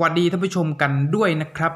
วัสดีท่านผู้ชมกันด้วยนะครับ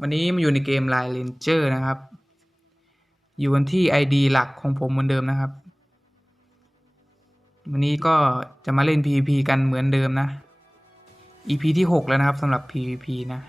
วันนี้มาอยู่ในเกม Line Ranger นะครับ อยู่กันที่ ID หลักของผมเหมือนเดิมนะครับ วันนี้ก็จะมาเล่น PVP กันเหมือนเดิมนะ EP ที่ 6 แล้วนะครับสำหรับ PVP นะ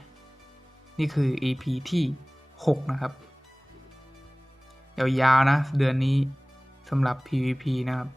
นี่คือ EP ที่ 6 นะครับยาวๆนะ เดือนนี้สำหรับ PVP นะครับ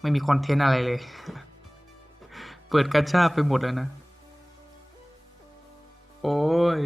ไม่มีคอนเทนต์อะไรเลย เปิดกระชาไปหมดแล้วนะ โอ้ย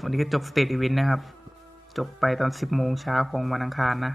วันนี้ก็จบสเตจอีเวนต์นะครับ จบไปตอน10โมงเช้าของวันอังคารนะ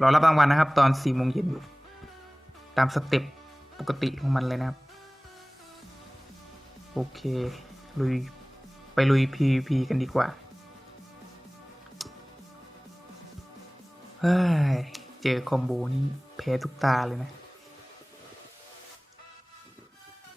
รอรับรางวัลนะครับ ตอน4โมงเย็น ตามสเต็ปปกติของมันเลยนะครับ โอเค ลุย ไปลุย PVP กันดีกว่า เฮ้ย เจอคอมโบนี้แพ้ทุกตาเลยนะ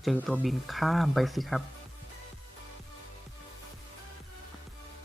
เจอตัวบินข้ามไปสิครับ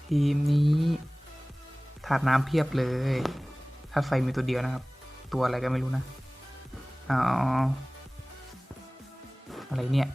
ทีมนี้ถาดน้ำเพียบเลยถาไฟมีตัวเดียวนะครับ ตัวอะไรก็ไม่รู้นะอ๋ออะไรเนี่ย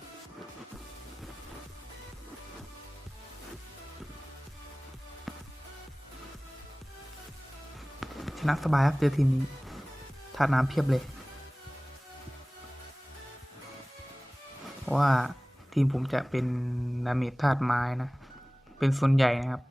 ชนะสบายครับเจอทีมนี้ถาดน้ำเพียบเลย ว่าทีมผมจะเป็นดาเมจธาตุไม้นะ เป็นส่วนใหญ่นะครับ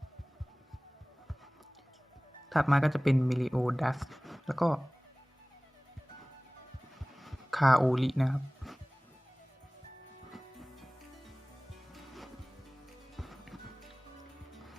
ธาตุไม้ก็จะเป็นมิลิโอดัส แล้วก็คาโอลินะครับ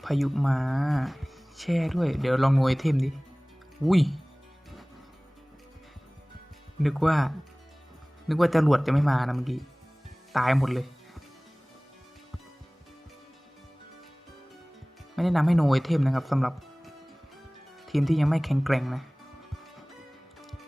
พายุมาแช่ด้วย เดี๋ยวลองหน่วยเทมดิ อุ้ย นึกว่า นึกว่าจรวดจะไม่มานะเมื่อกี้ ตายหมดเลย ไม่แนะนำให้โนไอเทมนะครับสำหรับทีมที่ยังไม่แข็งแกร่งนะ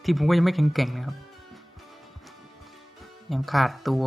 ทีมผมก็ยังไม่แข็งแกร่งนะครับ ยังขาดตัว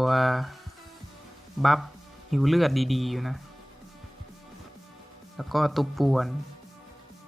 บัฟหิวเลือดดีๆอยู่นะ แล้วก็ตัวป่วน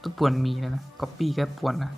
ตัวป่วนมีแล้วนะก๊อปปี้ก็ป่วนนะ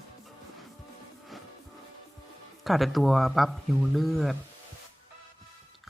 ขาดแต่ตัวบัฟหิวเลือด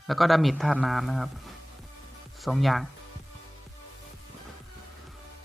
แล้วก็ดาเมจธาตุน้ำนะครับสองอย่าง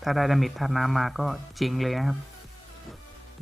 ถ้าได้ดาเมจธาตุน้ำมาก็เจ๋งเลยนะครับ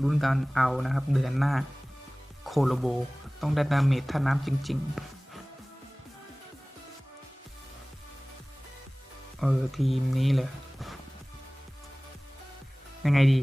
รุ่นการเอานะครับ เดือนหน้าโคโลโบ ต้องได้ดาเมจธาตุน้ำจริง ๆ เออ ทีมนี้เลย ยังไงดี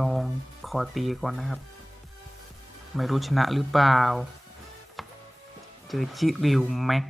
ลองขอตีก่อนนะครับ ไม่รู้ชนะหรือเปล่า เจอจิริวแม็ก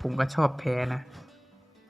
ผมก็ชอบแพ้นะ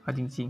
เอาจริง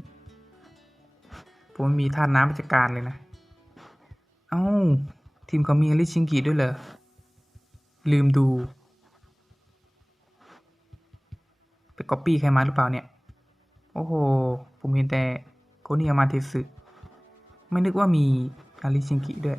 ๆ ผมมีท่าน้ำราชการเลยนะ เอ้า ทีมเขามีอลิชิงกิด้วยเหรอ ลืมดู ไปก๊อปปี้ใครมาหรือเปล่าเนี่ย โอ้โห ผมเห็นแต่โคนิยมาเทสึไม่นึกว่ามีอาริชิงกิด้วย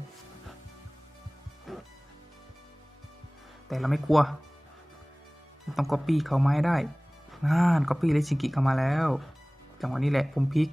แต่เราไม่กลัว ต้องก๊อปปี้เขามาให้ได้น่านก๊อปปี้เลชิงกิเข้ามาแล้ว จังหวะนี้แหละผมพลิก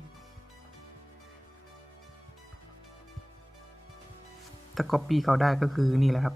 ถ้าก๊อปปี้เขาได้ก็คือนี่แหละครับ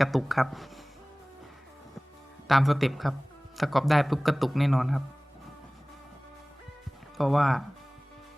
กระตุกครับ ตามสเต็ปครับถ้าก๊อปได้ปุ๊บกระตุกแน่นอนครับ เพราะว่า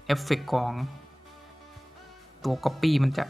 เอฟเฟกของ ตัวก๊อปปี้มันจะ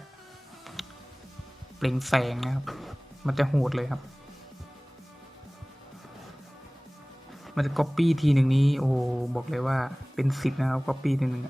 เปล่งแสงนะครับ มันจะโหดเลยครับ มันจะก๊อปปี้ทีหนึ่งนี้ โอ้โหบอกเลยว่าเป็นสิบนะครับก๊อปปี้ทีหนึ่ง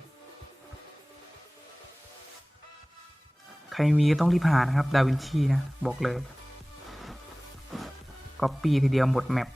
ใครมีก็ต้องรีบหานะครับ ดาวินชีนะ บอกเลยก๊อปปี้ทีเดียวหมดแมป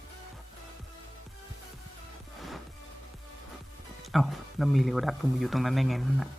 เอ้าแล้วมีเรวดัตผมอยู่ตรงนั้นได้ไงนั่นน่ะ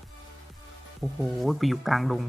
โอ้โห ไปอยู่กลางดง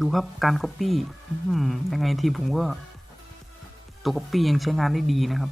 ดูครับการก๊อปปี้ยังไงทีผมก็ ตัวก๊อปปี้ยังใช้งานได้ดีนะครับ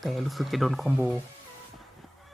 แต่รู้สึกจะโดนคอมโบ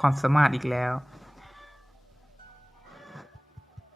คอนสมาร์ทอีกแล้ว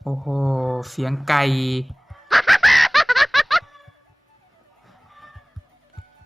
โอ้โห เสียงไก่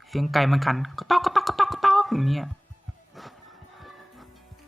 เสียงไก่มันขันก็ตอกก็ตอกก็ตอกก็ตอกอย่างเนี้ย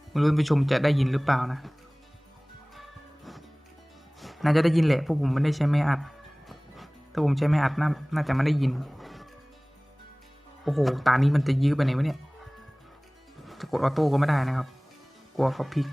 ไม่รู้ท่นผู้ชมจะได้ยินหรือเปล่านะ น่าจะได้ยินแหละพวกผมไม่ได้ใช้ไม่อัดถ้าผมใช้ไม่อัดน่าน่าจะไม่ได้ยิน โอ้โห ตานี้มันจะยื้อไปไหนวะเนี่ย จะกดออโต้ก็ไม่ได้นะครับ กลัวเขาพลิก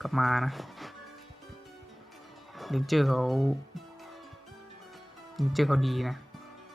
กลับมานะเรนเจอร์เขาเรนเจอร์เขาดีนะ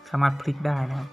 สามารถพลิกได้นะครับ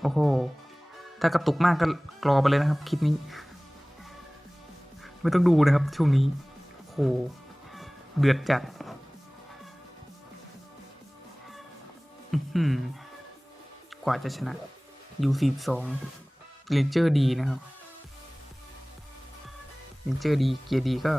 โอ้โห ถ้ากระตุกมากก็กรอไปเลยนะครับ คลิปนี้ ไม่ต้องดูนะครับช่วงนี้โอ้ เดือดจัดกว่าจะชนะยูซีสองเรนเจอร์ดีนะครับเรนเจอร์ดี เกียร์ดีก็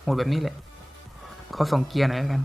โหดแบบนี้แหละ เขาส่งเกียร์หน่อยแล้วกัน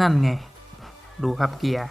นั่นไง ดูครับเกียร์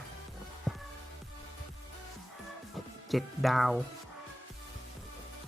เจ็ดดาว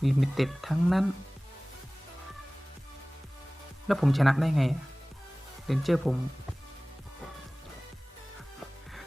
ลิมิเต็ดทั้งนั้น แล้วผมชนะได้ไงเรนเจอร์ผม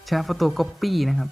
ชนะฟโตก๊อปปี้นะครับ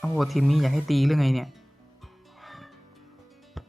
โอ้ทีมนี้อยากให้ตีเรื่องไงเนี่ย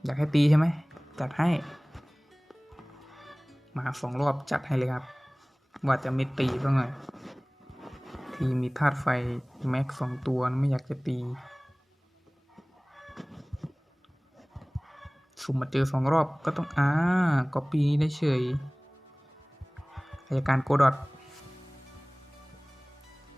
อยากให้ตีใช่ไหม จัดให้ มาสองรอบจัดให้เลยครับ ว่าจะไม่ตีสักหน่อยทีมมีธาตุไฟ แม็กสองตัวไม่อยากจะตี สุ่มมาเจอสองรอบก็ต้องอ่าก๊อปปี้นี้ได้เฉยอายการโกดอต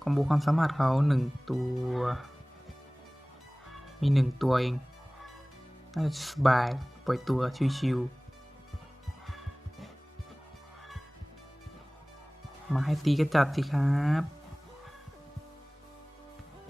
คอมโบความสามารถเขาหนึ่งตัว มีหนึ่งตัวเองน่าจะสบาย ปล่อยตัวชิวๆ มาให้ตีก็จัดสิครับ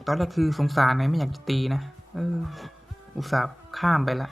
ตอนแรกคือสงสารนะไม่อยากจะตีนะ เออ อุตส่าห์ข้ามไปละ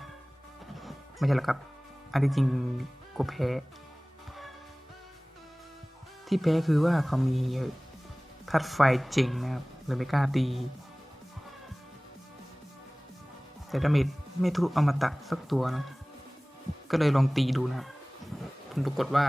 ไม่ใช่หรอกครับ อันที่จริงกูแพ้ ที่แพ้คือว่าเขามีเอ่อธาตุไฟเจ๋งนะครับเลยไม่กล้าตีแต่ดาเมจไม่ทะลุอมตะสักตัวนะ ก็เลยลองตีดูนะครับผลปรากฏว่า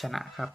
ชนะครับ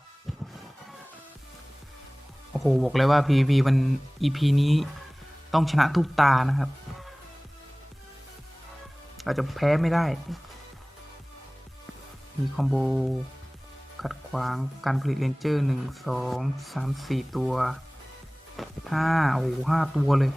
โอ้โห บอกเลยว่า PVP มัน EP นี้ต้องชนะทุกตานะครับ เราจะแพ้ไม่ได้ มีคอมโบขัดขวางการผลิตเลนเจอร์หนึ่งสองสามสี่ตัวห้าโอ้หห้าตัวเลย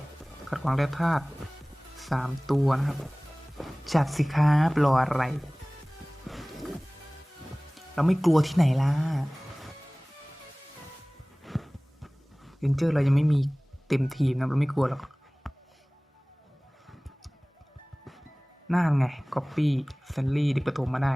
ขัดขวางแร่ธาตุสามตัวนะครับ จัดสิครับรออะไร เราไม่กลัวที่ไหนล่ะเลนเจอร์เรายังไม่มีเต็มทีมนะเราไม่กลัวหรอก น่าไงก๊อปปี้เซนลี่เด็กประถมมาได้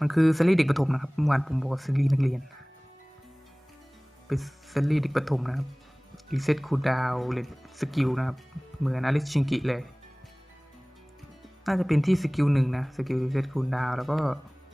มันคือเซรีเด็กประถมนะครับเมื่อวานผมบอกว่าเซรีนักเรียน เป็นเซรีเด็กประถมนะครับรีเซ็ตคูดาวเลนสกิลนะครับ เหมือนอาริชิงกิเลย น่าจะเป็นที่สกิลหนึ่งนะ สกิลรีเซ็ตคูดาวแล้วก็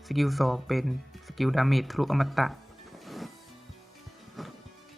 สกิลสองเป็นสกิลดาเมจทะลุอมตะ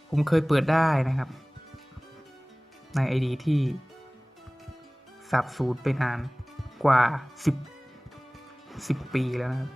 ผมเคยเปิดได้นะครับ ในไอดีที่ สับสูตรไปนานกว่าสิบสิบปีแล้วนะครับ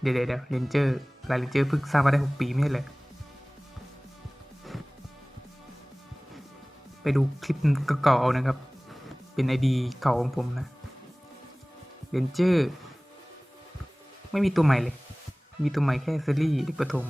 เดี๋ยวเดี๋ยวเดี๋ยวเรนเจอร์ลายเรนเจอร์เพิ่งสร้างมาได้หกปีไม่ใช่เลย ไปดูคลิปเก่าๆเอานะครับ เป็นไอดีเก่าของผมนะเรนเจอร์ไม่มีตัวใหม่เลย มีตัวใหม่แค่เซรีเด็กประถม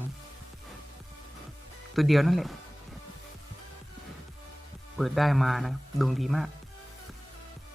ตัวเดียวนั่นแหละ เปิดได้มานะดวงดีมาก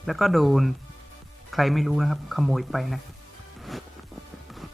แล้วก็โดนใครไม่รู้นะครับ ขโมยไปนะ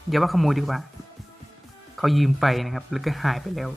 อย่าว่าขโมยดีกว่า เขายืมไปนะครับ แล้วก็หายไปแล้ว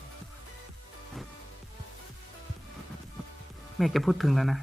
ไม่อยากจะพูดถึงแล้วนะ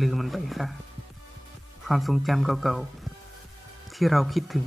ลืมมันไปซะความทรงจำเก่าๆ ที่เราคิดถึง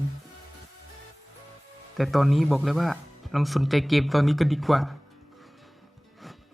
แต่ตอนนี้บอกเลยว่าเราสนใจเกมตอนนี้กันดีกว่า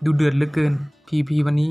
ดูเดือดเหลือเกิน PP วันนี้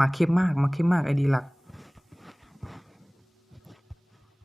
มาเข้มมากมาเข้มมากไอดีหลัก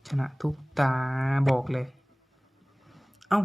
ชนะทุกตาบอกเลย เอ้า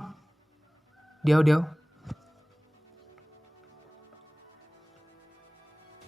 เดี๋ยวเดี๋ยว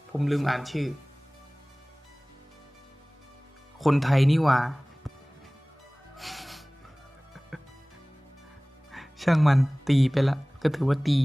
ผมลืมอ่านชื่อ คนไทยนี่ว่า ช่างมันตีไปละ ก็ถือว่าตี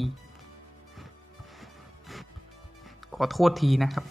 ขอโทษทีนะครับ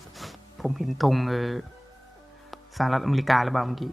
ผมเห็นธงเออสหรัฐอเมริกาหรือเปล่าเมื่อกี้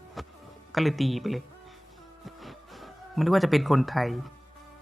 ก็เลยตีไปเลย มันนึกว่าจะเป็นคนไทย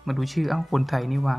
มาดูชื่อเอ้าคนไทยนี่ว่า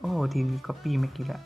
โอ้ทีมนี้ก๊อปปี้แม็กกี้ละ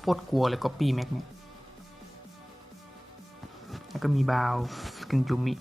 โคตรกลัวเลยก๊อปปี้แม็กเนี่ย แล้วก็มีบาวกินจูมิ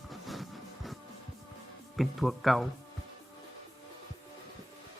เป็นตัวเก่า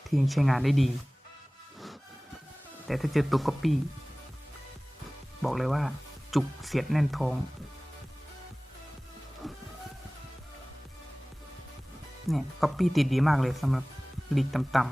ที่ยังใช้งานได้ดี แต่ถ้าเจอตัวก๊อปปี้ บอกเลยว่าจุกเสียดแน่นท้อง เนี่ยก๊อปปี้ติดดีมากเลยสำหรับลีกต่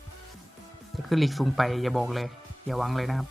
ำๆจะขึ้นลีกสูงไปอย่าบอกเลย อย่าหวังเลยนะครับ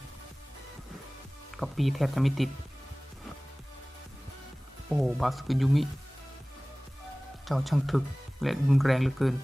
ก๊อปปี้แทบจะไม่ติด โอ้บาสกุยุมิ เจ้าช่างถึกและรุนแรงเหลือเกิน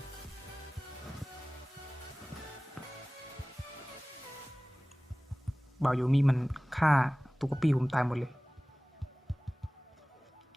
าวยูมิมันฆ่าตัวกปี้ผมตายหมดเลย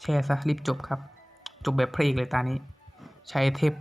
แช่ซะรีบจบครับ จบแบบพระเอกเลยตานี้ ใช้เทป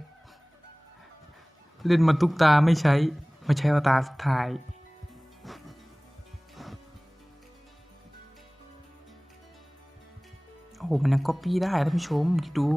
เล่นมันทุกตาไม่ใช้ ไม่ใช้ตาสุดท้ายโอ้โห มันยังก๊อปปี้ได้ท่านผู้ชมคิดดู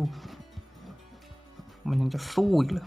มันยังจะสู้อีกเหรอ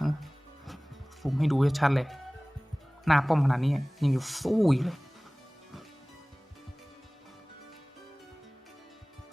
ฟูมให้ดูชัดเลย หน้าป้อมขนาดนี้ยังจะสู้อีกเลย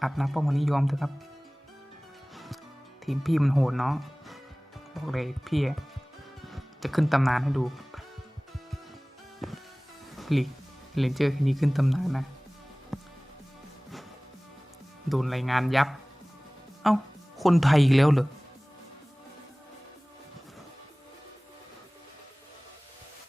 อัดน้าป้อมคนนี้ยอมเถอะครับ ทีมพี่มันโหดเนาะบอกเลยพี่จะขึ้นตำนานให้ดูหลีกเลนเจอร์แค่นี้ขึ้นตำนานนะ โดนรายงานยับ เอ้า คนไทยอีกแล้วเหรอ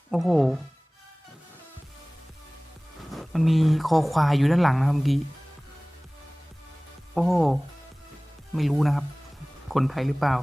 โอ้โห มันมีคอควายอยู่ด้านหลังนะครับเมื่อกี้ โอ้ ไม่รู้นะครับ คนไทยหรือเปล่า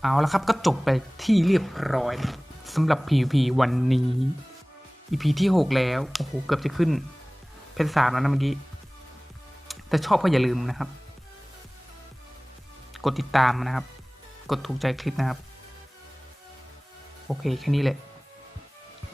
เอาละครับก็จบไปที่เรียบร้อยสำหรับ PVP วันนี้ EP ที่ 6 แล้ว โอ้โห เกือบจะขึ้น เพชรสามแล้วนะเมื่อกี้ แต่ชอบก็อย่าลืมนะครับ กดติดตามนะครับ กดถูกใจคลิปนะครับ โอเค แค่นี้แหละ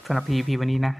สำหรับ PVP วันนี้นะ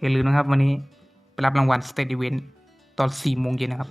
อย่าลืมนะครับวันนี้ ไปรับรางวัล State Event ตอน4โมงเย็นนะครับ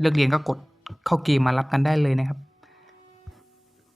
เลิกเรียนก็กดเข้าเกมมารับกันได้เลยนะครับ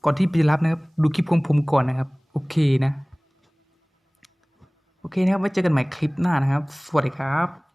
ก่อนที่ไปรับนะครับ ดูคลิปของผมก่อนนะครับ โอเคนะ โอเคนะครับ ไว้เจอกันใหม่คลิปหน้านะครับ สวัสดีครับ